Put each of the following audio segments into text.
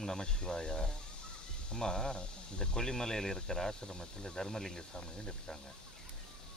ஓம் நம சிவாயா. அம்மா இந்த கொல்லிமலையில் இருக்கிற ஆசிரமத்தில் தர்மலிங்க சாமின்னு இருக்காங்க.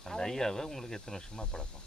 அந்த ஐயாவை உங்களுக்கு எத்தனை வருஷமாக பழக்கம்?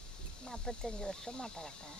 நாற்பத்தஞ்சு வருஷமாக பழக்கம்.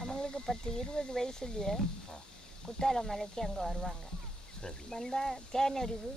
அவங்களுக்கு பத்து இருபது வயசுலயே குத்தால மலைக்கு அங்கே வருவாங்க. சரி. வந்தால் தேனறிவு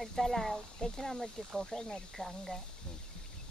அடுத்தால தட்சிணாமூர்த்தி குகைன்னு இருக்குது அங்கே.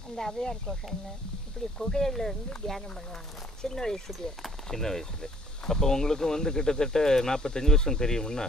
அந்த அவையார் குகைன்னு இப்படி குகையில இருந்து தியானம் பண்ணுவாங்க சின்ன வயசுலயே. சின்ன வயசுல அப்போ உங்களுக்கு வந்து கிட்டத்தட்ட நாற்பத்தஞ்சு வருஷம் தெரியும்னா.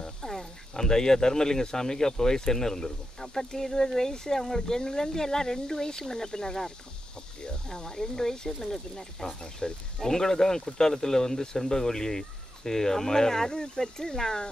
அந்த ஐயா தர்மலிங்க சாமிக்கு அப்போ வயசு என்ன இருந்திருக்கும்? பத்து இருபது வயசு அவங்களுக்கு என்னலேருந்து எல்லாம் ரெண்டு வயசு முன்ன பின்ன தான் இருக்கும். அப்படியா? ஆமாம் ரெண்டு வயசு முன்ன பின்ன இருக்காங்க ஆஹா சரி. உங்களை தான் குற்றாலத்தில் வந்து செண்பகவல்லி சி- அம்மன் அம்மையார் அருள் பெற்று நான்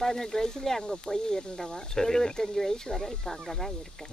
பதினெட்டு வயசுலேயே அங்கே போய் இருந்தவன். எழுபத்தஞ்சு வயசு வரை இப்போ அங்கே தான் இருக்கேன்.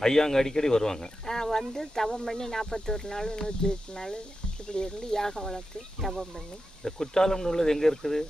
ஐயா அங்கே அடிக்கடி வருவாங்க? வந்து தவம் பண்ணி நாற்பத்தோரு நாள் நூற்றி எட்டு நாள் இப்படி இருந்து யாகம் வளர்த்து தவம் பண்ணி. இந்த குற்றாலம்னு உள்ளது எங்கே இருக்குது?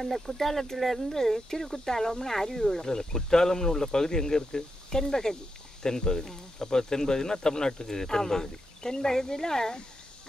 அந்த குத்தாலத்துல இருந்து திருக்குத்தாலம்னு அருவி இல்லை குற்றாலம்னு உள்ள பகுதி எங்கே இருக்குது தென்பகுதி. தென்பகுதி. அப்போ தென்பகுதினா தமிழ்நாட்டுக்கு தென்பகுதி. தென்பகுதியில்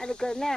அதுக்கு என்ன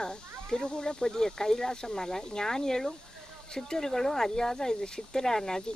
திருகூட புதிய கைலாச மலை. ஞானிகளும் சித்தர்களும் அறியாத இது சித்திரா நதி.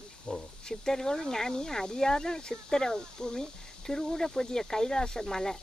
சித்தர்களும் ஞானியும் அறியாத சித்திர பூமி திருகூட புதிய கைலாச மலை.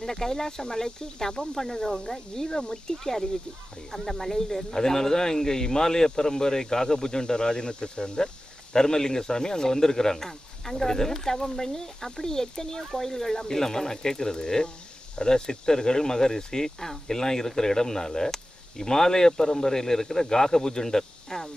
அந்த கைலாச மலைக்கு தபம் பண்ணுறவங்க ஜீவ முத்திக்கு அருவிதி அந்த மலையிலிருந்து அதனால தான் இங்கே இமாலய பரம்பரை காகபுஜண்ட ராஜினத்தை சேர்ந்த தர்மலிங்க சாமி அங்கே வந்திருக்கிறாங்க. அங்கே வந்து தவம் பண்ணி அப்படி எத்தனையோ கோயில்கள்லாம் இல்லைம்மா நான் கேட்குறது அதாவது சித்தர்கள் மகரிஷி. எல்லாம் இருக்கிற இடம்னால இமாலய பரம்பரையில் இருக்கிற காகபுஜண்டர்.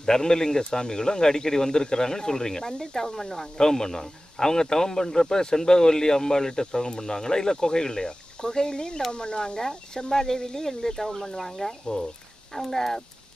தர்மலிங்க சாமிகளும் அங்கே அடிக்கடி வந்திருக்கிறாங்கன்னு சொல்கிறீங்க வந்து தவம் பண்ணுவாங்க. தவம் பண்ணுவாங்க. அவங்க தவம் பண்ணுறப்ப செண்பகவல்லி அம்பாள்கிட்ட தவம் பண்ணுவாங்களா? இல்லை குகைகள்லையா? குகையிலையும் தவம் பண்ணுவாங்க செம்பாதேவிலையும் இருந்து தவம் பண்ணுவாங்க. அவங்க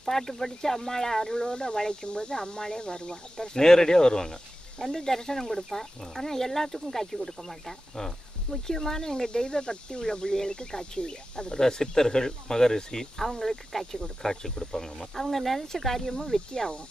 பாட்டு படித்து அம்மாளை அருளோடு வளைக்கும்போது அம்மாளே வருவா. தரிசனம் நேரடியாக வருவாங்க. வந்து தரிசனம் கொடுப்பா. ஆனால் எல்லாத்துக்கும் காட்சி கொடுக்க மாட்டா. ஆ. முக்கியமான எங்கள் தெய்வ பக்தி உள்ள பிள்ளைகளுக்கு காட்சி அதாவது சித்தர்கள் மகரிஷி அவங்களுக்கு காட்சி கொடுக்கும் காட்சி கொடுப்பாங்கம்மா. அவங்க நினச்ச காரியமும் வெற்றியாகும்.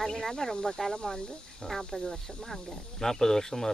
அதனால ரொம்ப காலமாக வந்து நாற்பது வருஷமாக அங்கே நாற்பது வருஷமா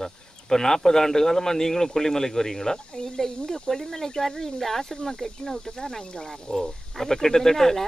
இப்போ நாற்பது ஆண்டு காலமாக நீங்களும் கொல்லிமலைக்கு வரீங்களா? இல்லை இங்கே கொல்லிமலைக்கு வர்றது இந்த ஆசிரமம் கட்டின விட்டு தான் நான் இங்கே வரேன். ஓ அப்போ கிட்டத்தட்ட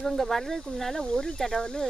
இவங்க வர்றதுக்கு முன்னால் ஒரு தடவை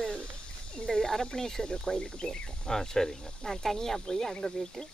இந்த அரப்பணேஸ்வரர் கோயிலுக்கு போயிருக்கேன். ஆ சரிங்க. நான் தனியாக போய் அங்கே போயிட்டு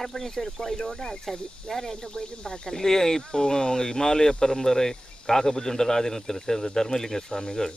அரப்பணேஸ்வரர் கோயிலோட அது சரி வேற எந்த கோயிலும் பார்க்கல. இல்லையே இப்போ அவங்க இமாலய பரம்பரை காகபுஜுண்ட ராஜனத்தில் சேர்ந்த தர்மலிங்க சுவாமிகள்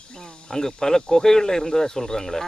அங்கே பல குகைகளில் இருந்ததா சொல்கிறாங்களே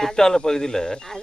குற்றால பகுதியில்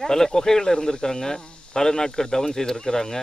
பல குகைகளில் இருந்திருக்காங்க. பல நாட்கள் தவம் செய்திருக்கிறாங்க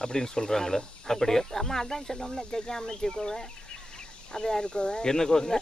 அப்படின்னு சொல்கிறாங்களே அப்படியா? ஆமாம் அதான் சொன்னோம்ல தட்சிணாமூர்த்தி கோவை அவையார் கோவை என்ன குகை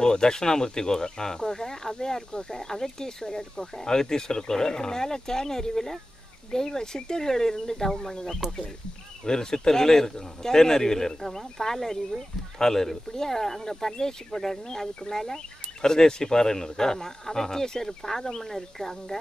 ஓ தட்சிணாமூர்த்தி குகை ஆ. கோகை அவையார் கோகை அகத்தீஸ்வரர் கோகை. அகத்தீஸ்வரர் குகை மேலே தேனருவியில் தெய்வ சித்தர்கள் இருந்து தவம் பண்ணுத கோகைகள் வெறும் சித்தர்களே இருக்குங்க தேனருவியில் இருக்கு. பாலறிவு பாலருவி இப்படியே அங்கே பரதேசி படம்னு அதுக்கு மேலே பரதேசி பாறைன்னு இருக்கா? அகத்தீஸ்வரர் பாதம்னு இருக்குது அங்கே.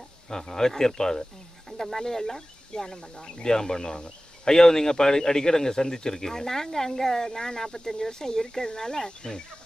அகத்தியர் பாதை. அந்த மலையெல்லாம் தியானம் பண்ணுவாங்க. தியானம் பண்ணுவாங்க. ஐயாவை நீங்கள் இப்போ அடி அடிக்கடி அங்கே சந்திச்சிருக்கீங்க. நாங்கள் அங்கே நான் நாற்பத்தஞ்சு வருஷம் இருக்கிறதுனால.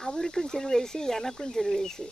அவருக்கும் சிறு வயசு எனக்கும் சிறு வயசு.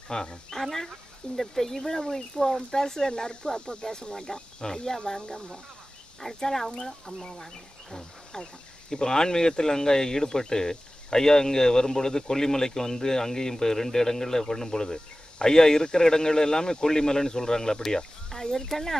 ஆனால் இந்த இவ்வளவு இப்போ பேசுகிற நட்பு அப்போ பேச மாட்டோம். ஐயா வாங்கம்மோ. அடுத்தால அவங்களும் அம்மா வாங்க. அதுதான். இப்போ ஆன்மீகத்தில் அங்கே ஈடுபட்டு ஐயா இங்கே வரும்பொழுது கொல்லிமலைக்கு வந்து அங்கேயும் இப்போ ரெண்டு இடங்கள்ல பண்ணும் பொழுது ஐயா இருக்கிற இடங்கள் எல்லாமே கொல்லிமலைன்னு சொல்கிறாங்களா அப்படியா? இருக்கன்னா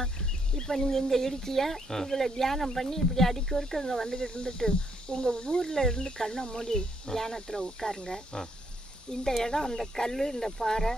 இப்போ நீங்கள் இங்கே இருக்கிய இதில் தியானம் பண்ணி இப்படி அடிக்க வரைக்கும் இங்கே வந்துக்கிட்டு இருந்துட்டு உங்கள் ஊரில் இருந்து கண்ணை மூடி தியானத்தில் உட்காருங்க. இந்த இடம் அந்த கல் இந்த பாறை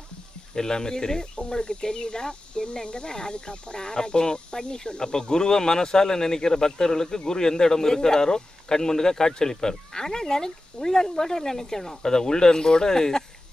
எல்லாமே தெரியும். உங்களுக்கு தெரியுதா? என்னங்கிறத அதுக்கப்புறம் அப்போ பண்ணி சொல்லுங்க. அப்போ குருவை மனசால நினைக்கிற பக்தர்களுக்கு குரு எந்த இடம் இருக்கிறாரோ கண்முண்டுக காட்சியளிப்பார் ஆனால் நினை உள்ளன்போட நினைக்கணும். அதை உள்ள அன்போட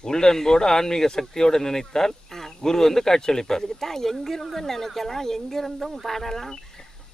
உள்ள அன்போட ஆன்மீக சக்தியோட நினைத்தால். குரு வந்து காட்சியளிப்பார். அதுக்கு தான் எங்கிருந்தும் நினைக்கலாம் எங்கிருந்தும் பாடலாம்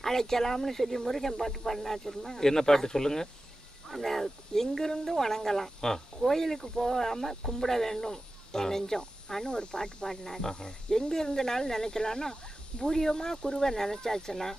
அழைக்கலாம்னு சொல்லி முருகன் பாட்டு பாடினா தெரியுமா? என்ன பாட்டு சொல்லுங்க? அந்த எங்கிருந்தும் வணங்கலாம். கோயிலுக்கு போகாம கும்பிட வேண்டும் என் நெஞ்சம் அனு ஒரு பாட்டு பாடினாரு. எங்க இருந்தனாலும் நினைக்கலாம்னா பூரியமா குருவை நினைச்சாச்சுன்னா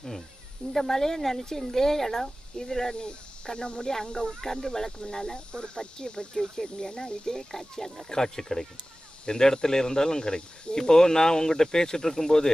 இந்த மலையை நினைச்சு இந்த இடம் இதுல நீ கண்ணை மூடி அங்க உட்கார்ந்து விளக்கு முன்னால ஒரு பச்சையை பற்றி வச்சிருந்தேன்னா இதே காட்சி அங்க. காட்சி கிடைக்கும். எந்த இடத்துல இருந்தாலும் கிடைக்கும். இப்போ நான் உங்ககிட்ட பேசிட்டு இருக்கும்போது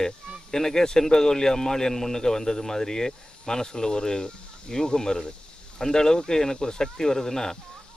எனக்கே செண்பகவல்லி அம்மாள் என் முன்னுக்கு வந்தது மாதிரியே மனசுல ஒரு யூகம் வருது. அந்த அளவுக்கு எனக்கு ஒரு சக்தி வருதுன்னா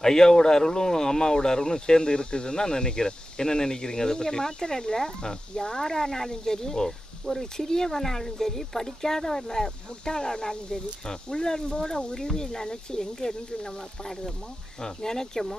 ஐயாவோட அருளும் அம்மாவோட அருளும் சேர்ந்து இருக்குதுன்னு நான் நினைக்கிறேன். என்ன நினைக்கிறீங்க அதை பற்றி மாத்திரம் இல்ல. யாரானாலும் சரி ஒரு சிறியவனாலும் சரி படிக்காத முட்டாளானாலும் சரி. உள்ளன்போட உருவி நினைச்சு எங்க இருந்து நம்ம பாடுறோமோ. நினைக்கமோ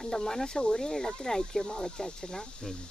அந்த மனசை ஒரே இடத்துல ஐக்கியமா வச்சாச்சுன்னா ம்.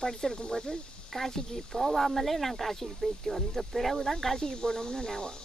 படிச்சிருக்கும் போது காசிக்கு போகாமலே நான் காசிக்கு போயிட்டு வந்த பிறகு தான் காசிக்கு போகணும்னு நான் வரும்.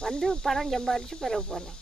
வந்து பணம் சம்பாரிச்சு பிறகு போனேன்.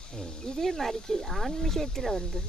இதே மாதிரிக்கு ஆன்மீகத்தில் வந்து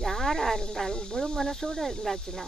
யாராக இருந்தாலும் முழு மனசோட இருந்தாச்சுன்னா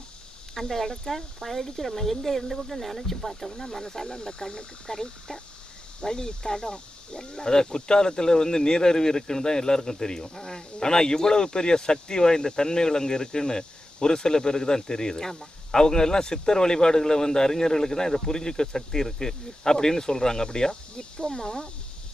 அந்த இடத்த பழடிக்கு நம்ம எங்கே இருந்துக்கிட்டு நினச்சி பார்த்தோம்னா மனசால அந்த கண்ணுக்கு கரெக்டாக வழி தடம் அதாவது குற்றாலத்துல வந்து நீரருவி இருக்குன்னு தான் எல்லாருக்கும் தெரியும். ஆ, ஆனா இவ்வளவு பெரிய சக்தி வாய்ந்த தன்மைகள் அங்க இருக்குன்னு ஒரு சில பேருக்கு தான் தெரியுது. அவங்க எல்லாம் சித்தர் வழிபாடுகளை வந்து அறிஞர்களுக்கு தான் இதை புரிஞ்சுக்க சக்தி இருக்கு அப்படின்னு சொல்றாங்க. அப்படியா? இப்போமும்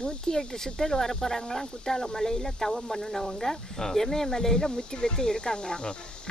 நூற்றி எட்டு சித்தர் வர போகிறாங்களாம் குத்தால மலையில் தவம் பண்ணினவங்க. எமய மலையில் முத்தி பெற்று இருக்காங்களாம்.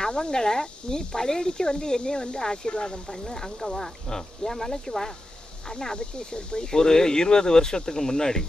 அவங்கள நீ பழையடிக்கு வந்து என்னைய வந்து ஆசீர்வாதம் பண்ணு. அங்கே வா. என் மலைக்கு வா. ஆனால் அபத்தீஸ்வர் போய் ஒரு இருபது வருஷத்துக்கு முன்னாடி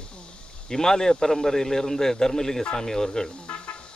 இமாலய பரம்பரையில இருந்த தர்மலிங்க சாமி அவர்கள்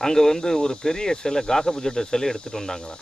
அங்க வந்து ஒரு பெரிய சிலை காகபுஜட்ட சிலை எடுத்துட்டு வந்தாங்களாம்.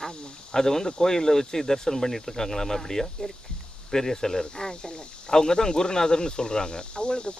அதை வந்து கோயில்ல வச்சு தரிசனம் பண்ணிட்டு இருக்காங்களாம் அப்படியா? இருக்கு. பெரிய சிலை இருக்கு. அவங்க தான் குருநாதர்னு சொல்றாங்க. அவங்களுக்கு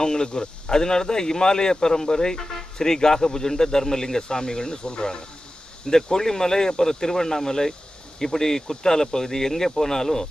அவங்களுக்கு ஒரு அதனால தான் இமாலய பரம்பரை ஸ்ரீ காகபுஜண்ட தர்மலிங்க சாமிகள்னு சொல்றாங்க. இந்த கொல்லிமலை அப்புறம் திருவண்ணாமலை இப்படி குற்றால பகுதி எங்கே போனாலும்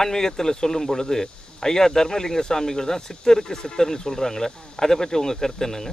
ஆன்மீகத்தில் சொல்லும் பொழுது ஐயா தர்மலிங்க சாமிகள் தான் சித்தருக்கு சித்தர்னு சொல்றாங்களே அதை பற்றி உங்க கருத்து என்னங்க?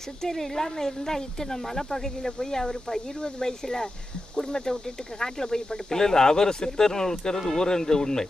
சித்தர் இல்லாமல் இருந்தால் இத்தனை மலைப்பகுதியில் போய் அவர் இப்போ இருபது வயசில் குடும்பத்தை விட்டுட்டு காட்டில் போய் இல்ல படுப்பாங்க இல்ல அவர் சித்தர்னு இருக்கிறது ஊரறிஞ்ச உண்மை.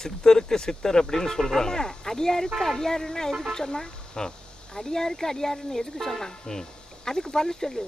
சித்தருக்கு சித்தர் அப்படின்னு சொல்றாங்க. ஆமா, அடியாருக்கு அடியாருன்னா எதுக்கு சொன்னா? ஆ. அடியாருக்கு அடியாருன்னு எதுக்கு சொன்னான் அதுக்கு பதில் சொல்லு.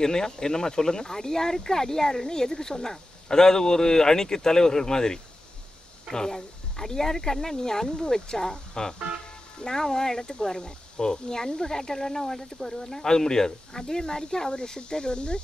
என்னையா? என்னம்மா சொல்லுங்க? அடியாருக்கு அடியாருன்னு எதுக்கு சொன்னான் அதாவது ஒரு அணிக்கு தலைவர்கள் மாதிரி. கிடையாது. அடியாருக்கு அண்ணா நீ அன்பு வச்சா நான் உன் இடத்துக்கு வருவேன். நீ அன்பு காட்டலைன்னா உன் இடத்துக்கு வருவேனா? அது முடியாது. அதே மாதிரிக்கு அவர் சித்தர் வந்து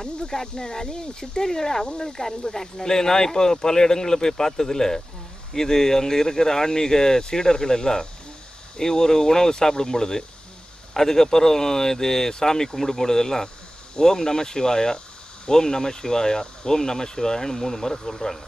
அன்பு காட்டினாலையும் சித்தர்களை அவங்களுக்கு அன்பு இல்லை காட்டினால நான் இப்போ பல இடங்களில் போய் பார்த்ததுல இது அங்கே இருக்கிற ஆன்மீக சீடர்கள் எல்லாம் ஒரு உணவு சாப்பிடும் பொழுது அதுக்கப்புறம் இது சாமி கும்பிடும் பொழுதெல்லாம் ஓம் நம சிவாயா ஓம் நம சிவாயா ஓம் நம சிவாயான்னு மூணு முறை சொல்கிறாங்க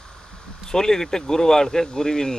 சொல்லிக்கிட்டு குரு வாழ்க குருவின்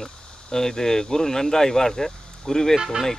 இது குரு நன்றாய் வாழ்க குருவே துணை.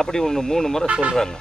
அப்படி ஒன்று மூணு முறை சொல்கிறாங்க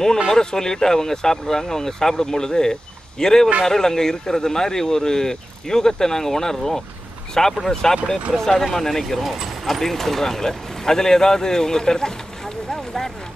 மூணு முறை சொல்லிட்டு அவங்க சாப்பிட்றாங்க. அவங்க சாப்பிடும் பொழுது இறைவன் அருள் அங்கே இருக்கிறது மாதிரி ஒரு யூகத்தை நாங்கள் உணர்கிறோம் சாப்பிட்ற சாப்பிட பிரசாதமாக நினைக்கிறோம் அப்படின்னு சொல்கிறாங்களே அதில் ஏதாவது உங்கள் கருத்து? அதுதான் உதாரணம்.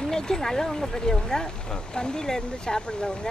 இன்னைக்கு நல்லவங்க பெரியவங்க பந்தியில இருந்து சாப்பிடுறவங்க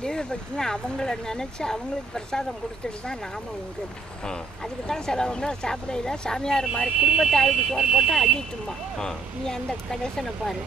தீபபக்தினா அவங்கள நினைச்சு அவங்களுக்கு பிரசாதம் கொடுத்துட்டு தான் நாம இங்க ஆ. அதுக்கு தான் சிலவங்க சாப்பிடையில சாமியார் மாதிரி குடும்பத்து ஆளுக்கு சோறு போட்டால் அள்ளி தும்மா ஆ. நீ அந்த கணேசனை பாரு.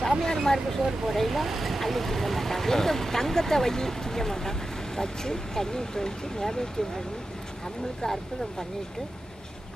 சாமியார் மாருக்கு சோறு போடையில அள்ளி திங்க மாட்டான். எந்த தங்கத்தை வழி திங்க மாட்டான். வச்சு தண்ணி தொழிச்சு நேவேத்தியம் பண்ணி அவங்களுக்கு அற்புதம் பண்ணிட்டு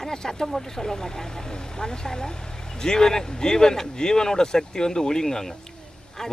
ஆனால் சத்தம் போட்டு சொல்ல மாட்டாங்க. மனசால ஜீவன் ஜீவன் ஜீவனோட சக்தி வந்து ஒளிங்காங்க.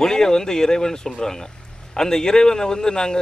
ஒளியை வந்து இறைவன் சொல்றாங்க. அந்த இறைவனை வந்து நாங்க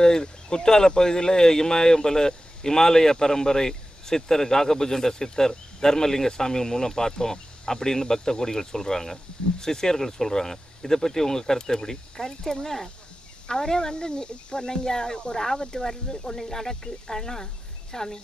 குற்றால பகுதியில் இமாயம் பல இமாலய பரம்பரை சித்தர் காகபுஜண்ட சித்தர் தர்மலிங்க சாமி மூலம் பார்த்தோம் அப்படின்னு பக்த கோடிகள் சொல்றாங்க. சிஷ்யர்கள் சொல்றாங்க. இதை பற்றி உங்க கருத்து எப்படி? கருத்து என்ன? அவரே வந்து இப்போ நீங்கள் ஒரு ஆபத்து வருது ஒன்று நடக்கு ஆனால் சாமி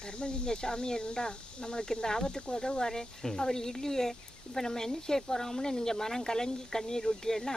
தர்மலிங்க சாமி இருந்தால் நம்மளுக்கு இந்த ஆபத்துக்கு உதவுவாரே. அவர் இல்லையே. இப்போ நம்ம என்ன செய்ய போகிறோம்னு நீங்கள் மனம் கலங்கி கண்ணீர் விட்டீங்கன்னா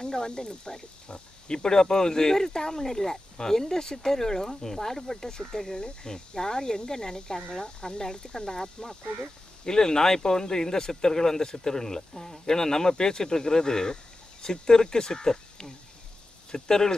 அங்கே வந்து நிற்பார் ஆ. இப்படி அப்போ இது இவர் தாமன் இல்லை. எந்த சித்தர்களும் பாடுபட்ட சித்தர்களும் யார் எங்கே நினைக்காங்களோ அந்த இடத்துக்கு அந்த ஆத்மா கூடு. இல்லை நான் இப்போ வந்து இந்த சித்தர்கள் அந்த சித்தர்கள் இல்லை. ஏன்னா நம்ம பேசிட்டு இருக்கிறது சித்தருக்கு சித்தர். சித்தர்கள்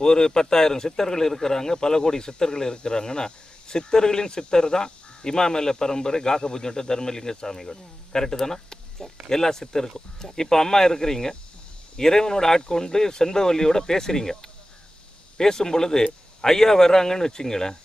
ஒரு பத்தாயிரம் சித்தர்கள் இருக்கிறாங்க பல கோடி சித்தர்கள் இருக்கிறாங்கன்னா சித்தர்களின் சித்தர் தான் இமாமல்ல பரம்பரை காகபுஜட்ட தர்மலிங்க சாமிகள். கரெக்டு தானே? எல்லா சித்தருக்கும். இப்போ அம்மா இருக்கிறீங்க. இறைவனோட ஆட்கொண்டு செண்பவல்லியோட பேசுறீங்க. பேசும் பொழுது ஐயா வர்றாங்கன்னு வச்சுங்களேன்.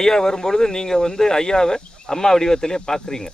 ஐயா வரும்பொழுது நீங்கள் வந்து ஐயாவை அம்மா வடிவத்திலே பார்க்குறீங்க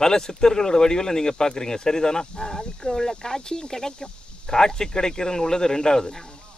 பல சித்தர்களோட வடிவில் நீங்கள் பார்க்குறீங்க சரிதானா? அதுக்கு உள்ள காட்சியும் கிடைக்கும். காட்சி கிடைக்கிறதுன்னு உள்ளது ரெண்டாவது.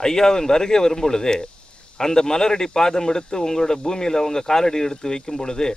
ஐயாவின் வருகை வரும் பொழுது அந்த மலரடி பாதம் எடுத்து உங்களோட பூமியில் அவங்க காலடி எடுத்து வைக்கும் பொழுது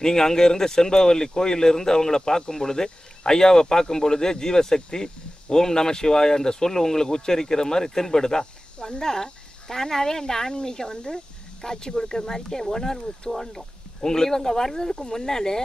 நீங்கள் அங்கே இருந்து செண்பவல்லி கோயில்ல இருந்து அவங்கள பார்க்கும் பொழுது ஐயாவை பார்க்கும் பொழுது ஜீவசக்தி ஓம் நம சிவாய அந்த சொல்லு உங்களுக்கு உச்சரிக்கிற மாதிரி தென்படுதா? வந்தால் தானாகவே அந்த ஆன்மீகம் வந்து காட்சி கொடுக்குற மாதிரிக்கே உணர்வு தோன்றும். உங்களுக்கு- இவங்க வர்றதுக்கு முன்னாலே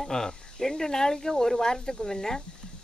ரெண்டு நாளைக்கு ஒரு வாரத்துக்கு முன்ன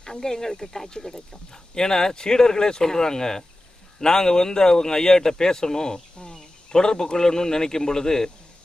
அங்கே எங்களுக்கு காட்சி கிடைக்கும். ஏன்னா சீடர்களே சொல்றாங்க நாங்க வந்து அவங்க ஐயாட்ட பேசணும். தொடர்பு கொள்ளணும்னு நினைக்கும் பொழுது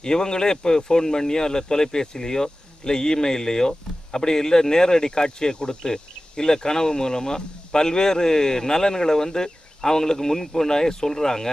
இவங்களே இப்போ ஃபோன் பண்ணியோ இல்லை தொலைபேசிலேயோ இல்லை இமெயிலையோ அப்படி இல்லை நேரடி காட்சியை கொடுத்து இல்லை கனவு மூலமாக பல்வேறு நலன்களை வந்து அவங்களுக்கு முன்பின்னாயே சொல்கிறாங்க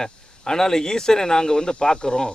ஆனால் ஈசனை நாங்கள் வந்து பார்க்குறோம்.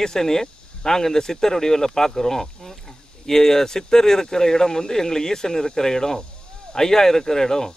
ஈசனே நாங்கள் இந்த சித்தர் வடிவில் பார்க்குறோம். சித்தர் இருக்கிற இடம் வந்து எங்களுக்கு ஈசன் இருக்கிற இடம் ஐயா இருக்கிற இடம்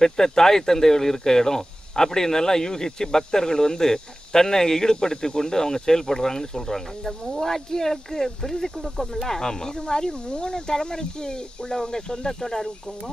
பெற்ற தாய் தந்தைகள் இருக்கிற இடம் அப்படின்னு எல்லாம் யூகிச்சு பக்தர்கள் வந்து தன்னை ஈடுபடுத்தி கொண்டு அவங்க செயல்படுறாங்கன்னு சொல்றாங்க. அந்த மூவாட்சிகளுக்கு விருது கொடுக்கும்ல. இது மாதிரி மூணு தலைமுறைக்கு உள்ளவங்க சொந்த தொடர்புக்குங்க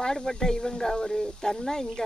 பாடுபட்ட இவங்க ஒரு தன்மை இந்த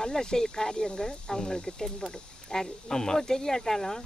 நல்ல செய் காரியங்கள் அவங்களுக்கு தென்படும். யாரு இப்போ தெரியாட்டாலும்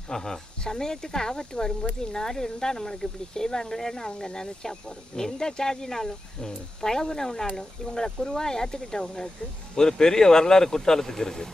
சமயத்துக்கு ஆபத்து வரும்போது இன்னாரு இருந்தா நம்மளுக்கு இப்படி செய்வாங்களேன்னு அவங்க நினைச்சா போதும். எந்த சாதினாலும். பழகுனவனாலும் இவங்களை குருவா ஏத்துக்கிட்டவங்களுக்கு ஒரு பெரிய வரலாறு குற்றாலத்துக்கு இருக்கு.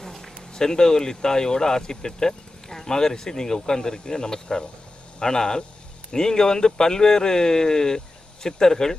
செண்பகவல்லி தாயோட ஆசி பெற்ற மகரிஷி நீங்க உட்கார்ந்துருக்கீங்க நமஸ்காரம். ஆனால் நீங்க வந்து பல்வேறு சித்தர்கள்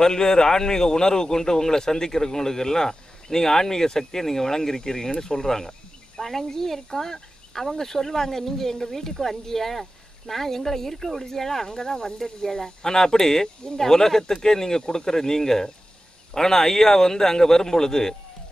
பல்வேறு ஆன்மீக உணர்வு கொண்டு உங்களை சந்திக்கிறவங்களுக்கு எல்லாம் நீங்க ஆன்மீக சக்தியை நீங்க வழங்கியிருக்கிறீங்கன்னு சொல்றாங்க. வணங்கி இருக்கோம் அவங்க சொல்லுவாங்க நீங்க எங்க வீட்டுக்கு வந்திய. நான் எங்களை இருக்க விடுதியெல்லாம் அங்கதான் வந்துடுதியல ஆனா அப்படி உலகத்துக்கே நீங்க கொடுக்குற நீங்க ஆனா ஐயா வந்து அங்க வரும் பொழுது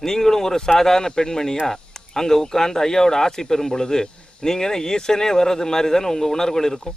நீங்களும் ஒரு சாதாரண பெண்மணியா அங்க உட்கார்ந்து ஐயாவோட ஆசி பெறும் பொழுது நீங்க என்ன ஈசனே வர்றது மாதிரி தானே உங்க உணர்வுகள் இருக்கும்?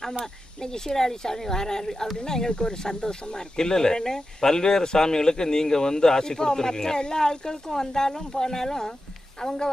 ஆமா இன்னைக்கு சீராளி சாமி வராரு அப்படின்னா எங்களுக்கு ஒரு சந்தோஷமா இருக்கும். இல்ல இல்ல. பல்வேறு சாமிகளுக்கு நீங்க வந்து ஆசி கொடுத்துருக்கீங்க மற்ற எல்லா ஆட்களுக்கும் வந்தாலும் போனாலும் அவங்க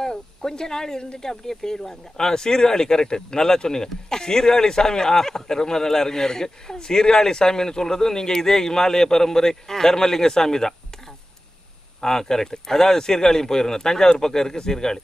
கொஞ்ச நாள் இருந்துட்டு அப்படியே போயிடுவாங்க ஆ சீர்காழி கரெக்ட் நல்லா சொன்னீங்க. சீர்காழி சாமி ஆ ரொம்ப நல்லா அருமையா இருக்கு. சீர்காழி சாமின்னு சொல்றது நீங்க இதே இமாலய பரம்பரை தர்மலிங்க சாமி தான். ஆ கரெக்ட் அதாவது சீர்காழியும் போயிருந்தோம் தஞ்சாவூர் பக்கம் இருக்கு சீர்காழி.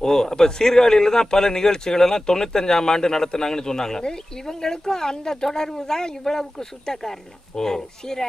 ஓ அப்ப சீர்காழியில தான் பல நிகழ்ச்சிகள் எல்லாம் தொண்ணூத்தஞ்சாம் ஆண்டு நடத்துனாங்கன்னு சொன்னாங்க. இவங்களுக்கும் அந்த தொடர்பு தான் இவ்வளவுக்கு சுத்த காரணம். ஓ.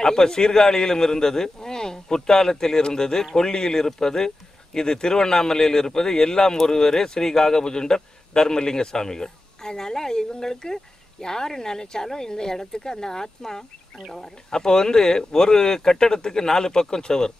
அப்ப சீர்காழியிலும் இருந்தது ம். குற்றாலத்தில் இருந்தது கொல்லியில் இருப்பது இது திருவண்ணாமலையில் இருப்பது எல்லாம் ஒருவரே ஸ்ரீ காகபுஜுண்டர் தர்மலிங்க சாமிகள். அதனால இவங்களுக்கு யாரு நினைச்சாலும் இந்த இடத்துக்கு அந்த ஆத்மா அங்க வரும். அப்போ வந்து ஒரு கட்டடத்துக்கு நாலு பக்கம் சுவர்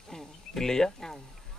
இல்லையா.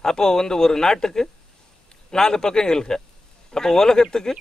அப்போ வந்து ஒரு நாட்டுக்கு நாலு பக்கம் எல்க அப்போ உலகத்துக்கு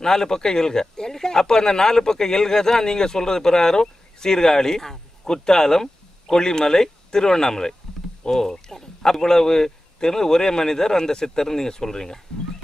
நாலு பக்கம் எல்க எழுக அப்ப அந்த நாலு பக்கம் எல்க தான் நீங்க சொல்றது பிரகாரம் சீர்காழி குற்றாலம் கொல்லிமலை திருவண்ணாமலை. ஓ. அவ்வளவு திரு ஒரே மனிதர் அந்த சித்தர்னு நீங்க சொல்றீங்க.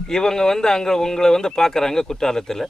இவங்க வந்து அங்க உங்களை வந்து பாக்குறாங்க குற்றாலத்துல.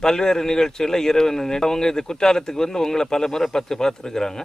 பல்வேறு நிகழ்ச்சிகள்ல இரவு அவங்க இது குற்றாலத்துக்கு வந்து உங்களை பல முறை பத்து பார்த்துருக்குறாங்க.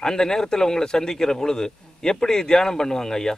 அந்த நேரத்துல உங்களை சந்திக்கிற பொழுது எப்படி தியானம் பண்ணுவாங்க ஐயா?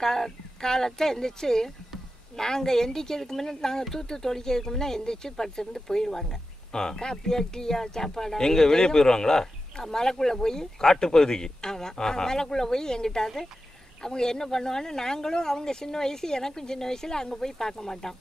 கா- காலத்தை எந்திரிச்சு நாங்க எந்திரிக்கிறதுக்கு முன்ன நாங்க தூத்து தொளிக்கிறதுக்கு முன்ன எந்திரிச்சு படுத்திருந்து போயிடுவாங்க காப்பியா டீயா சாப்பாடா எங்க வெளியே போயிடுவாங்களா மலைக்குள்ள போய் காட்டு பகுதிக்கு ஆமா அஹ் மலைக்குள்ள போய் எங்கிட்டாவது அவங்க என்ன பண்ணுவான்னு நாங்களும் அவங்க சின்ன வயசு எனக்கும் சின்ன வயசுல அங்க போய் பார்க்க மாட்டோம்.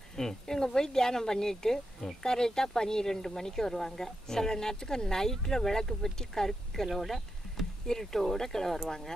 இவங்க போய் தியானம் பண்ணிட்டு கரெக்டா பன்னிரெண்டு மணிக்கு வருவாங்க. சில நேரத்துக்கு நைட்ல விளக்கு பற்றி கருக்களோட இருட்டோட கிள வருவாங்க.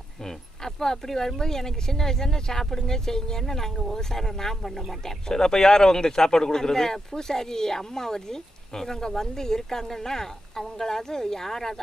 அப்போ அப்படி வரும்போது எனக்கு சின்ன வயசுல சாப்பிடுங்க செய்யுங்கன்னு நாங்க விவசாயம் நான் பண்ண மாட்டேன். சரி அப்ப யார் அவங்க சாப்பாடு கொடுக்கறது? அந்த பூசாரி அம்மா வருது இவங்க வந்து இருக்காங்கன்னா அவங்களாவது யாராவது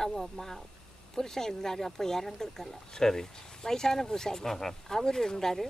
புருஷன் இருந்தாரு அப்போ இறந்துருக்கல. சரி. வயசான பூசாரி. அவர் இருந்தாரு.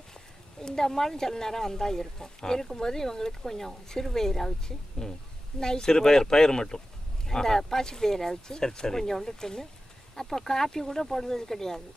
இந்த அம்மாவும் சில நேரம் வந்தா இருக்கும். இருக்கும்போது இவங்களுக்கு கொஞ்சம் சிறுபயிர் அவிச்சு ம். நைட் சிறு பயிர் மட்டும். அந்த பாசி பயிர் அவிச்சு கொஞ்சோண்டு தின்னு அப்போ காப்பி கூட போடுறது கிடையாது.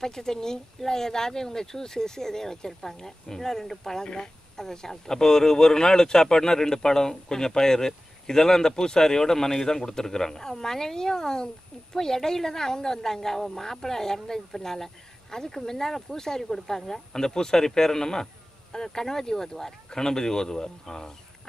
பச்சை தண்ணி இல்லை ஏதாவது இவங்க ஜூஸ் கீஸ் எதையும் வச்சுருப்பாங்க. இல்லை ரெண்டு பழங்க அதை சாப்பிட்டு. அப்போ ஒரு ஒரு நாள் சாப்பாடுனா ரெண்டு பழம் கொஞ்சம் பயிர் இதெல்லாம் அந்த பூசாரியோட மனைவி தான் கொடுத்துருக்குறாங்க. மனைவியும் இப்போ இடையில தான் அவங்க வந்தாங்க. அவன் மாப்பிள்ளை இறந்ததுக்கு பின்னால். அதுக்கு முன்னால் பூசாரி கொடுப்பாங்க. அந்த பூசாரி பேர் என்னம்மா? அது கணவதி ஓதுவார். கணபதி ஓதுவார்.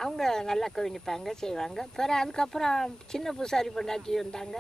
அவங்க நல்லா கவனிப்பாங்க செய்வாங்க. பிறகு அதுக்கப்புறம் சின்ன பூசாரி பொண்டாட்டி இருந்தாங்க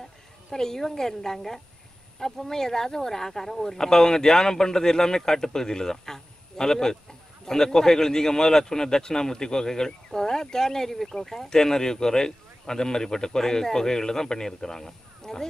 பிறகு இவங்க இருந்தாங்க. அப்பவுமே ஏதாவது ஒரு ஆகாரம் ஒரு அப்போ அவங்க தியானம் பண்றது எல்லாமே காட்டுப்பகுதியில் தான். மலைப்பகுதி அந்த குகைகள் நீங்க முதல்ல சொன்ன தட்சிணாமூர்த்தி குகைகள் குகை தேனருவி குகை. தேனறிவு குறை அந்த மாதிரிப்பட்ட குறை குகைகளில் தான் பண்ணியிருக்கிறாங்க. அது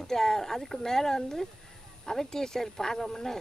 அதுக்கு மேலே வந்து அவத்தீஸ்வர் பாதம்னு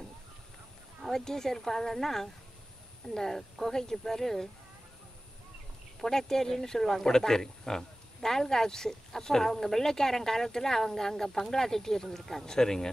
அவத்தீஸ்வரர் பாதம்னா அந்த குகைக்கு பேர் புடத்தேரின்னு சொல்லுவாங்க. புடத்தேரி ஆ. டால்காப்ஸ் அப்போ அவங்க வெள்ளைக்காரன் காலத்தில் அவங்க அங்கே பங்களா கட்டி இருந்திருக்காங்க சரிங்க.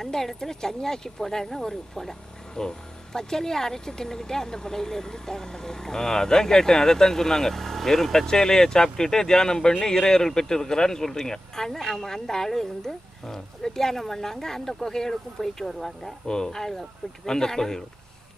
அந்த இடத்துல சன்னியாசி புடன்னு ஒரு புடை. ஓ. பச்சையிலேயே அரைச்சி தின்னுக்கிட்டே அந்த புடையில இருந்து தியானம் பண்ணியிருக்காங்க ஆ அதான் கேட்டேன் அதைத்தான் சொன்னாங்க. வெறும் பச்சை இலையை சாப்பிட்டுட்டு தியானம் பண்ணி இறையருள் பெற்று இருக்கிறான்னு சொல்றீங்க. ஆனால் ஆமாம் அந்த ஆள் இருந்து தியானம் பண்ணாங்க. அந்த குகைகளுக்கும் போயிட்டு வருவாங்க. ஓ. ஆளை கூப்பிட்டு அந்த போயிட்டு ஆனா கோயில்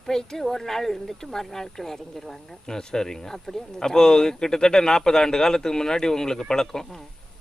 போயிட்டு ஒரு நாள் இருந்துட்டு மறுநாளுக்குள்ள இறங்கிடுவாங்க ஆ சரிங்க. அப்படி அந்த அப்போ கிட்டத்தட்ட நாற்பது ஆண்டு காலத்துக்கு முன்னாடி உங்களுக்கு பழக்கம்.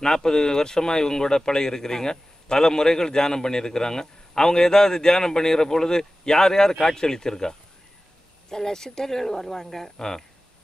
நாற்பது வருஷமா இவங்களோட பழகி இருக்கிறீங்க. பல முறைகள் தியானம் பண்ணியிருக்கிறாங்க. அவங்க ஏதாவது தியானம் பண்ணிக்கிற பொழுது யார் யார் காட்சி அளிச்சிருக்கா சில சித்தர்கள் வருவாங்க.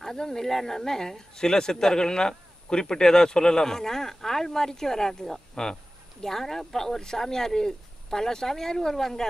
அதுவும் இல்லாம சில சித்தர்கள்னா குறிப்பிட்டு ஏதாவது சொல்லலாமா? ஆள் மாறிக்கு வராது. யாரோ ஒரு சாமியார் பல சாமியார் வருவாங்க.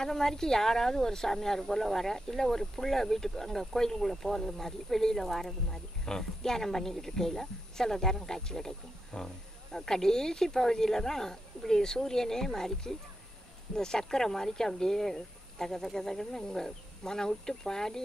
அது மாதிரிக்கு யாராவது ஒரு சாமியார் போல் வர இல்லை ஒரு புள்ள வீட்டுக்கு அங்கே கோயிலுக்குள்ளே போகிறது மாதிரி வெளியில் வர்றது மாதிரி தியானம் பண்ணிக்கிட்டு இருக்கையில் சில நேரம் காட்சி கிடைக்கும். கடைசி பகுதியில் தான் இப்படி சூரியனே மாறிச்சு. இந்த சக்கரை மாறிச்சு அப்படியே தக தக தகன்னு இங்கே மனம் விட்டு பாடி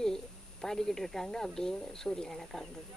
பாடிக்கிட்டு இருக்காங்க. அப்படியே சூரியனை கலந்தது.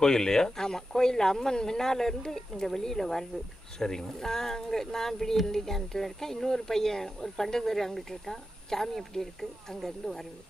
கோயில்லையா? ஆமாம் கோயில் அம்மன் முன்னால இருந்து இங்கே வெளியில் வருது. சரிங்க. நான் அங்கே நான் இப்படி இருந்து தியானத்தில் இருக்கேன். இன்னொரு பையன் ஒரு பண்டதர் அங்கிட்டு இருக்கான். சாமி எப்படி இருக்குது அங்கேருந்து வருது.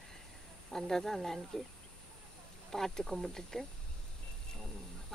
வந்தால் தான் அன்னைக்கு பார்த்து கும்பிட்டுட்டு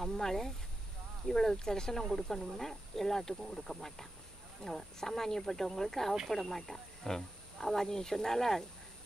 அம்மாளே இவ்வளவு தரிசனம் கொடுக்கணும்னா எல்லாத்துக்கும் கொடுக்க மாட்டான் சாமானியப்பட்டவங்களுக்கு அவப்பட மாட்டான் அவள் நீ சொன்னால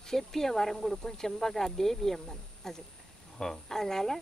செப்பிய வரம் கொடுக்கும் செம்பகா தேவி அம்மன் அது. அதனால்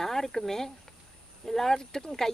யாருக்குமே எல்லாத்துக்கும் கை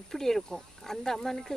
இப்படி இருக்கும். அந்த அம்மனுக்கு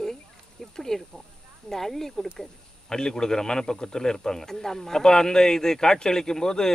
இப்படி இருக்கும். இந்த அள்ளி கொடுக்குது அள்ளி கொடுக்குற மனப்பக்குவத்தில் இருப்பாங்க. அந்த அம்மா. அப்போ அந்த இது காட்சி அளிக்கும் போது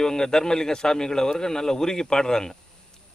இவங்க தர்மலிங்க சாமிகள் அவர்கள் நல்லா உருகி பாடுறாங்க.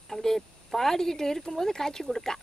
அப்படியே பாடிக்கிட்டு இருக்கும்போது காட்சி கொடுக்கா.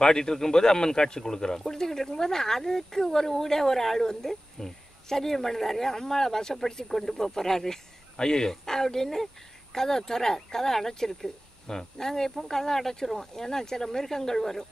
பாடிட்டு இருக்கும்போது அம்மன் காட்சி கொடுக்குறாங்க கொடுத்துக்கிட்டு இருக்கும்போது அதுக்கு ஒரு ஊடே ஒரு ஆள் வந்து. சரியம் பண்ணுறாரு. அம்மாவை வசப்படுத்தி கொண்டு போக போகிறாரு ஐயோ அப்படின்னு கதை துற கதை அடைச்சிருக்கு. நாங்கள் எப்பவும் கதை அடைச்சிருவோம். ஏன்னா சில மிருகங்கள் வரும்.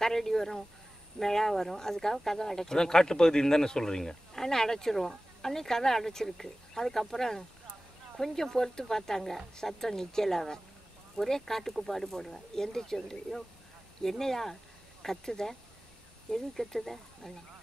கரடி வரும் மிளா வரும். அதுக்காக கதை அடைச்சிருவோம். காட்டுப்பகுதின்னு தானே சொல்றீங்க. ஆனால் அடைச்சிருவோம். அன்னைக்கு கதை அடைச்சிருக்கு. அதுக்கப்புறம் கொஞ்சம் பொறுத்து பார்த்தாங்க. சத்தம் நிற்கல அவன். ஒரே காட்டுக்கு பாடு போடுவேன். எந்திரிச்சு வந்து ஐயோ என்னையா கத்துத? எது கத்துத?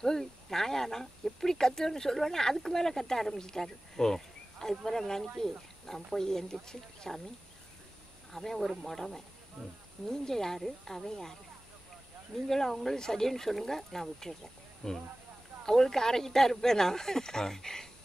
ஓய் நாயானா? எப்படி கத்துவேன்னு சொல்லுவேன்னா அதுக்கு மேலே கத்த ஆரம்பிச்சிட்டாரு. ஓ. அதுக்கப்புறம் அன்னைக்கு நான் போய் எந்திரிச்சு சாமி அவன் ஒரு முடவன். நீங்கள் யார்? அவன் யார்? நீங்களும் அவங்களும் சரின்னு சொல்லுங்கள் நான் விட்டுடுறேன் ம். அவளுக்கு அரைக்கிட்டா இருப்பேன் நான்.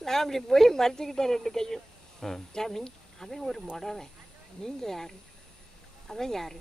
நான் அப்படி போய் மறைச்சிக்கிட்டேன் ரெண்டு கையும். சாமி அவன் ஒரு முடவன் நீங்கள் யார்? அவன் யார்?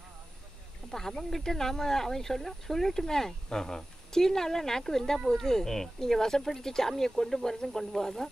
அப்போ அவங்கிட்ட நாம் அவன் சொல்ல சொல்லட்டுமே. சீனால நாக்கு வெந்தா போகுது. ம். நீங்கள் வசப்படுத்தி சாமியை கொண்டு போகிறதும் கொண்டு போகாதும்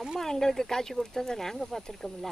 அம்மா எங்களுக்கு காட்சி கொடுத்ததை நாங்கள் பார்த்துருக்கோம்ல.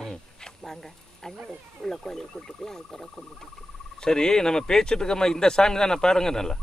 வாங்க அண்ணன் உள்ள கோயிலுக்கு கூட்டு போய் அது பிறகு கும்பிட்டுட்டு. சரி நம்ம பேசிட்டு இருக்கோமா இந்த சாமி தானே பாருங்க நல்லா.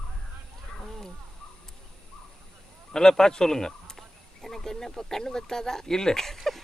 நல்லா பார்த்து சொல்லுங்க. எனக்கு என்ன இப்போ கண்ணு பத்தாதா இல்ல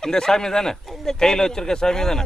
இந்த சாமி தானே? கையில வச்சிருக்க சாமி தானே?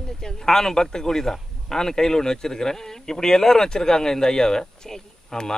நானும் பக்த கூடி தான். நானும் கையில ஒன்று வச்சிருக்கிறேன். இப்படி எல்லாரும் வச்சிருக்காங்க இந்த ஐயாவை. சரி. ஆமா.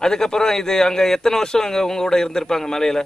அதுக்கப்புறம் இது அங்க எத்தனை வருஷம் அங்க உங்க கூட இருந்திருப்பாங்க மலையில?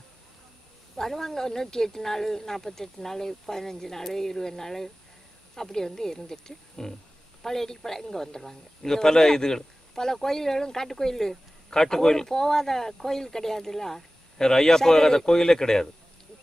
வருவாங்க நூற்றி எட்டு நாள் நாற்பத்தெட்டு நாள் பதினஞ்சு நாள் இருபது நாள். அப்படி வந்து இருந்துட்டு. பழையடிக்கு பழைய இங்கே வந்துடுவாங்க இங்க பல இதுகள். பல கோயில்களும் காட்டு கோயில் காட்டு கோயில் போகாத கோயில் கிடையாதுல்ல? ஐயா போகாத கோயிலே கிடையாது.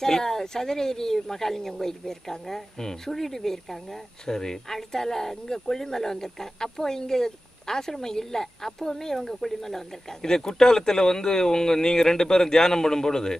சில சதுரகிரி மகாலிங்கம் கோயில் போயிருக்காங்க. ம். சுழிடு போயிருக்காங்க. சரி. அடுத்தால இங்கே கொல்லிமலை வந்திருக்காங்க. அப்போ இங்கே ஆசிரமம் இல்லை. அப்போவுமே இவங்க கொல்லிமலை வந்திருக்காங்க. இது குற்றாலத்துல வந்து உங்க நீங்க ரெண்டு பேரும் தியானம் பண்ணும் பொழுது.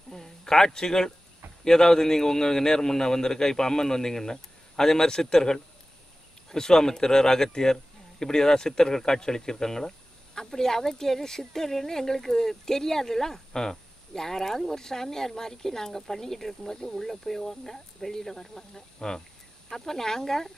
காட்சிகள் ஏதாவது நீங்க உங்க நேர் முன்ன வந்திருக்கா? இப்ப அம்மன் வந்தீங்கன்னா அதே மாதிரி சித்தர்கள் விஸ்வாமித்திரர் அகத்தியர் இப்படி ஏதாவது சித்தர்கள் காட்சி அளிச்சிருக்காங்களா? அப்படி அவத்தியர் சித்தர்னு எங்களுக்கு தெரியாதுல்ல ஆ. யாராவது ஒரு சாமியார் மாதிரிக்கு நாங்கள் பண்ணிக்கிட்டு இருக்கும்போது உள்ளே போய்வாங்க வெளியில் வருவாங்க. அப்போ நாங்கள்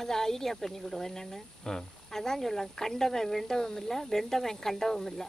அதை ஐடியா பண்ணிக்கிடுவோம் என்னென்னு. அதான் சொல்லலாம் கண்டவன் வெண்டவன் இல்லை வெண்டவன் கண்டவன் இல்லை.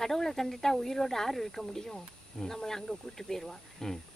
கடவுளை கண்டுட்டா உயிரோட ஆறு இருக்க முடியும்? நம்மளை அங்கே கூட்டு போயிடுவான்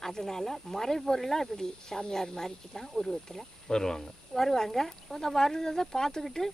அதனால மறைபொருளாக இப்படி சாமியார் மாதிரிக்கு தான் உருவத்தில் வருவாங்க. வருவாங்க. அந்த வருவதை பார்த்துக்கிட்டு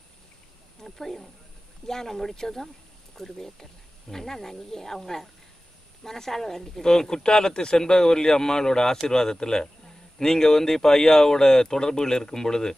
போய் தியானம் முடிச்சதும் குருவேத்தன் அண்ணா நான் நீங்க அவங்க இப்போ குற்றாலத்து செண்பகவல்லி அம்மாளோட ஆசீர்வாதத்துல நீங்கள் வந்து இப்போ ஐயாவோட தொடர்புகள் இருக்கும் பொழுது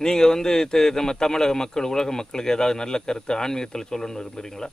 நீங்கள் வந்து நம்ம தமிழக மக்கள் உலக மக்களுக்கு ஏதாவது நல்ல கருத்து ஆன்மீகத்தில் சொல்லணும்னு விரும்புகிறீங்களா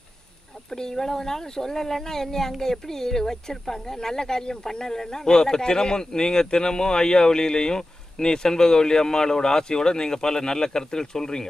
அப்படி இவ்வளவு நாள் சொல்லலைன்னா என்னை அங்கே எப்படி வச்சிருப்பாங்க? நல்ல காரியம் பண்ணலைன்னா ஓ அப்போ தினமும் நீங்கள் தினமும் ஐயா வழியிலையும் நீ செண்பகவல்லி அம்மாளோட ஆசையோட நீங்கள் பல நல்ல கருத்துக்கள் சொல்கிறீங்க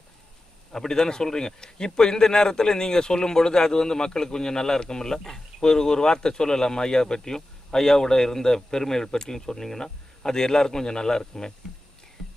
அப்படி தானே சொல்கிறீங்க இப்போ இந்த நேரத்தில் நீங்கள் சொல்லும் பொழுது அது வந்து மக்களுக்கு கொஞ்சம் நல்லா இருக்கும்ல? ஒரு ஒரு வார்த்தை சொல்லலாமா ஐயா பற்றியும் ஐயாவோட இருந்த பெருமைகள் பற்றியும் சொன்னீங்கன்னா அது எல்லாருக்கும் கொஞ்சம் நல்லா இருக்குமே.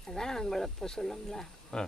அதான் நம்மள இப்போ சொல்லணும்ல ஆ.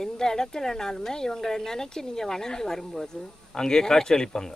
எந்த இடத்துலனாலுமே இவங்களை நினைச்சு நீங்க வணங்கி வரும்போது அங்கேயே காட்சி அளிப்பாங்க.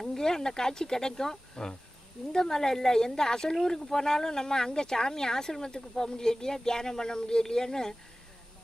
அங்கேயே அந்த காட்சி கிடைக்கும். இந்த மலை இல்லை எந்த அசலூருக்கு போனாலும் நம்ம அங்கே சாமி ஆசிரமத்துக்கு போக முடியலையா தியானம் பண்ண முடியலையான்னு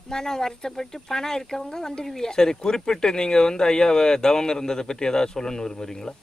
மனம் வருத்தப்பட்டு பணம் இருக்கவங்க வந்துடுவிய சரி குறிப்பிட்டு நீங்கள் வந்து ஐயாவை தவம் இருந்ததை பற்றி ஏதாவது சொல்லணும்னு விரும்புகிறீங்களா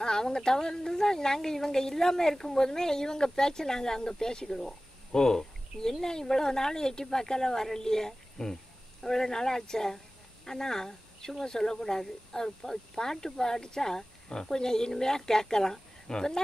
அவங்க தவறு தான் நாங்கள் இவங்க இல்லாமல் இருக்கும்போதுமே இவங்க பேச்சு நாங்கள் அங்கே பேசிக்கிடுவோம். ஓ. என்ன இவ்வளோ நாள் எட்டி பார்க்கல வரலையே? இவ்வளோ நாள் ஆச்சே. ஆனால் சும்மா சொல்லக்கூடாது. அவர் பாட்டு பாடிச்சா கொஞ்சம் இனிமையாக கேட்கலாம்.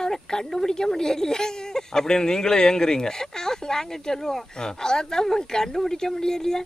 அவரை கண்டுபிடிக்க முடியலையே. அப்படின்னு நீங்களே ஏங்குறீங்க. நாங்கள் சொல்லுவோம். அவர் தான் கண்டுபிடிக்க முடியலையே.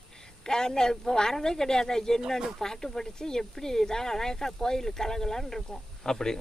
இப்போ வரதே கிடையாது. என்னன்னு பாட்டு படித்து எப்படி இதாக அழகாக கோயில் கலகலான்னு இருக்கும். அப்படி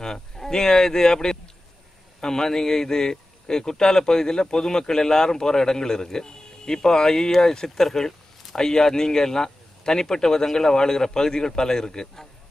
நீங்க இது அப்படி ஆமா நீங்க இது குற்றால பகுதியில் பொதுமக்கள் எல்லாரும் போற இடங்கள் இருக்கு. இப்போ ஐயா சித்தர்கள் ஐயா நீங்க எல்லாம் தனிப்பட்ட விதங்களில் வாழுகிற பகுதிகள் பல இருக்கு.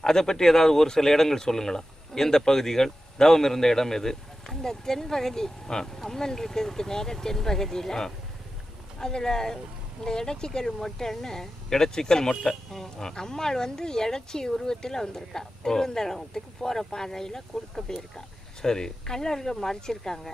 அதை பற்றி ஏதாவது ஒரு சில இடங்கள் சொல்லுங்களா எந்த பகுதிகள்? தவம் இருந்த இடம் எது? அந்த தென்பகுதி. அம்மன் இருக்கிறதுக்கு நேர தென்பகுதியில். அதில் இந்த இடச்சிக்கல் மொட்டைன்னு இடச்சிக்கல் மொட்டை. அம்மாள் வந்து இடைச்சி உருவத்தில் வந்திருக்கா. திருவந்தரத்துக்கு போகிற பாதையில் குறுக்க போயிருக்கா. சரி. கல்லர்கள் மறிச்சிருக்காங்க.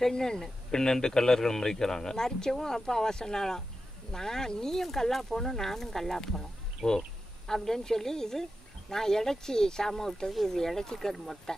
பெண்ணுன்னு. பின்னென்று கல்லர்கள் மறிக்கிறாங்க. மறிக்கவும் அப்போ அவ சொன்னாலாம் நான் நீயும் கல்லா போகணும் நானும் கல்லா போகணும் ஓ. அப்படின்னு சொல்லி இது நான் இடைச்சி சாம விட்டது இது இடைச்சிக்கல் மொட்டை.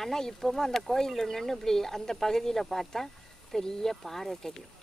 ஆனால் இப்போவும் அந்த கோயிலில் நின்று இப்படி அந்த பகுதியில் பார்த்தா பெரிய பாறை தெரியும்.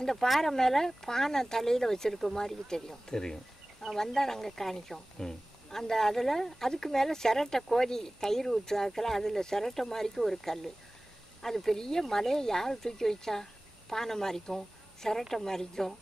அந்த பாறை மேலே பானை தலையில் வச்சிருக்க மாதிரி தெரியும். தெரியும். வந்தால் நாங்கள் காணிக்கோம். அந்த அதில் அதுக்கு மேலே சிரட்டை கோரி தயிர் ஊற்றுறாக்கில் அதில் சிரட்டை மாதிரிக்கு ஒரு கல் அது பெரிய மலையை யார் தூக்கி வச்சா? பானை மாதிரிக்கும் சிரட்டை மாதிரிக்கும்.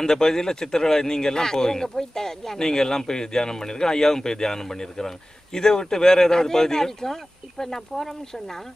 அந்த பகுதியில் சித்திரலா நீங்க எல்லாம் போவீங்க. இவங்க போய் தியானம் நீங்க எல்லாம் போய் தியானம் பண்ணிருக்கோம் ஐயாவும் போய் தியானம் பண்ணியிருக்கிறாங்க இதை விட்டு வேற ஏதாவது மாதிரிக்கும் இப்போ நான் போகிறோம்னு சொன்னால்.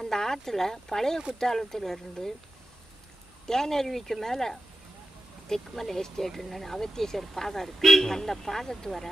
அந்த ஆற்றுல பழைய குத்தாலத்துல இருந்து தேனருவிக்கு மேலே தெக்குமலை எஸ்டேட்டுன்னு அவத்தீஸ்வர் பாதம் இருக்கு. அந்த பாதத்து வர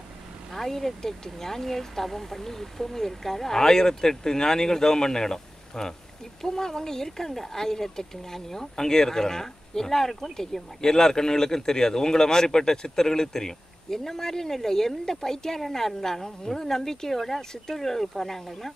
ஆயிரத்தெட்டு ஞானிகள் தவம் பண்ணி இப்பவும் இருக்காரு. ஆயிரத்தெட்டு ஞானிகள் தவம் பண்ண இடம். இப்பவும் அவங்க இருக்காங்க ஆயிரத்தெட்டு ஞானியும். அங்கேயே இருக்கிறாங்க. எல்லாருக்கும் தெரிய மாட்டேன் எல்லார் கண்ணுகளுக்கும் தெரியாது. உங்களை மாதிரிப்பட்ட சித்தர்களுக்கு தெரியும். என்ன மாதிரின்னு இல்லை. எந்த பைத்தியாரனா இருந்தாலும் முழு நம்பிக்கையோட சித்தர்கள் போனாங்கன்னா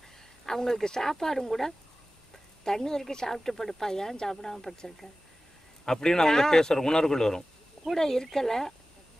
அவங்களுக்கு சாப்பாடும் கூட தண்ணீருக்கு சாப்பிட்டு படுப்பா. ஏன் சாப்பிடாம படுத்திருக்க? அப்படின்னு அவங்க பேசுற உணர்வுகள் வரும். கூட இருக்கல.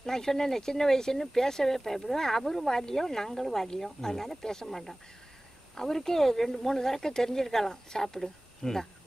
நான் சொன்னேன் சின்ன வயசுன்னு பேசவே பயப்படுவேன். அவரும் வாலியம் நாங்களும் வாலியம் அதனால பேச மாட்டோம். அவருக்கே ரெண்டு மூணு தடவை தெரிஞ்சிருக்கலாம். சாப்பிடு.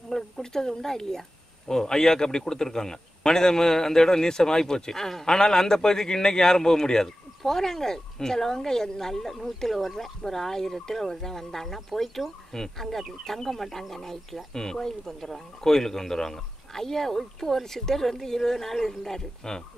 உங்களுக்கு கொடுத்தது உண்டா இல்லையா? ஓ ஐயாக்கு அப்படி கொடுத்துருக்காங்க. மனித ம- அந்த இடம் நீசமாகி போச்சு. ஆனால் அந்த பகுதிக்கு இன்னைக்கு யாரும் போக முடியாது. போறாங்க. சிலவங்க நல்ல நூத்துல ஒருத்தன் ஒரு ஆயிரத்துல ஒருத்தன் வந்தான்னா போயிட்டும். அங்க தங்க மாட்டாங்க நைட்ல. கோயிலுக்கு வந்துருவாங்க. கோயிலுக்கு வந்துடுவாங்க ஐயா இப்போ ஒரு சித்தர் வந்து இருபது நாள் இருந்தாரு.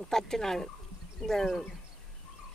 பத்து நாள். இந்த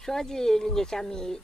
சோஜி லிங்கசாமி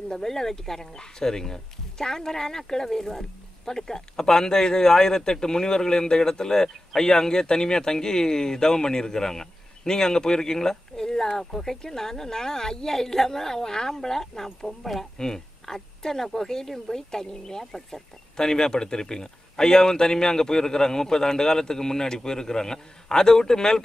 இந்த வெள்ளை வெட்டிக்காரங்க. சரிங்க. சாயந்தரம் ஆனா கீழே போயிடுவார் படுக்க. அப்ப அந்த இது ஆயிரத்தெட்டு முனிவர்கள் இருந்த இடத்துல ஐயா அங்கேயே தனிமையா தங்கி தவம் பண்ணியிருக்கிறாங்க. நீங்க அங்க போயிருக்கீங்களா? எல்லா குகைக்கும் நானும் நான் ஐயா இல்லாம அவன் ஆம்பளை நான் பொம்பளை. ம். அத்தனை குகையிலும் போய் தனிமையா படுத்திருப்பேன். தனிமையா படுத்திருப்பீங்க. ஐயாவும் தனிமையா அங்க போயிருக்கிறாங்க. முப்பது ஆண்டு காலத்துக்கு முன்னாடி போயிருக்கிறாங்க. அதை விட்டு மேல்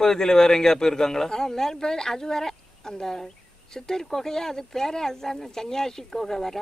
பகுதியில வேற எங்கேயா போயிருக்காங்களா? மேல் போய் அது வர அந்த சித்தர் குகையா அது பேரே அதுதானே. சன்னியாசி குகை வர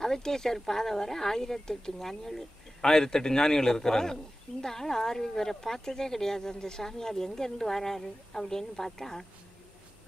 அவத்தேஸ்வர் பாதை வர ஆயிரத்தெட்டு ஞானிகள் ஆயிரத்தெட்டு ஞானிகள் இருக்கிறாங்க. இந்த ஆள் ஆறு இவரை பார்த்ததே கிடையாது. அந்த சாமியார் எங்கேருந்து வராரு அப்படின்னு பார்த்தா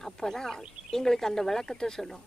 அப்போதான் எங்களுக்கு அந்த விளக்கத்தை சொல்லும்.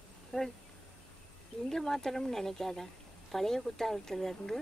இங்கே மாத்திரம்னு நினைக்காத. பழைய குத்தாலத்துலேருந்து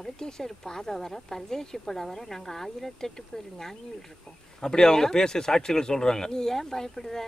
அவத்தீஸ்வர் பாதை வர பரதேசி பட வர நாங்கள் ஆயிரத்தெட்டு பேர் ஞானிகள் இருக்கோம். அப்படி அவங்க பேசி சாட்சிகள் சொல்றாங்க. நீ ஏன் பயப்படுத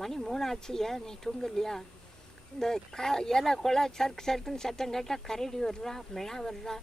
மணி மூணாச்சு ஏன் நீ தூங்கலையா? இந்த க இலை கொலை சறுக்கு சறுக்குன்னு சத்தம் கேட்டால் கரடி வருதா மிளா வருதா?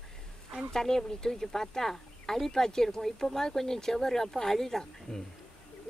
அந்த தலையை இப்படி தூக்கி பார்த்தா அழிப்பாச்சி இருக்கும். இப்போ மாதிரி கொஞ்சம் செவரு அப்போ அழிதான்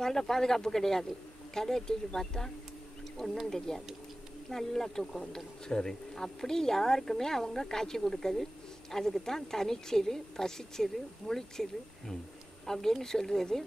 நல்ல பாதுகாப்பு கிடையாது. தலையை தூக்கி பார்த்தா ஒன்றும் தெரியாது. நல்லா தூக்கம் வந்துடும் சரி. அப்படி யாருக்குமே அவங்க காய்ச்சி கொடுக்குது அதுக்கு தான் தனிச்சிரு பசிச்சிரு முழிச்சிரு அப்படின்னு சொல்லுவது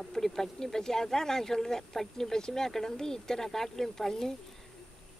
அப்படி பட்னி பசி அதான் நான் சொல்கிறேன் பட்னி பசிமையாக கிடந்து இத்தனை காட்டிலையும் பண்ணி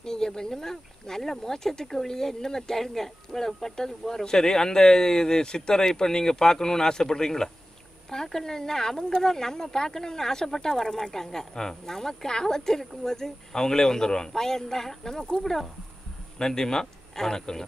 நீங்கள் இன்னுமா நல்ல மோட்சத்துக்கு வழியே இன்னுமே தேடுங்க. இவ்வளவு பட்டது போகிறோம் சரி அந்த இது சித்தரை இப்போ நீங்கள் பார்க்கணுன்னு ஆசைப்படுறீங்களா? பார்க்கணுன்னா அவங்க தான் நம்ம பார்க்கணும்னு ஆசைப்பட்டா வர மாட்டாங்க நமக்கு ஆபத்து இருக்கும்போது அவங்களே வந்துடுவாங்க பயந்தா நம்ம கூப்பிடுவோம். நன்றிம்மா. வணக்கங்க.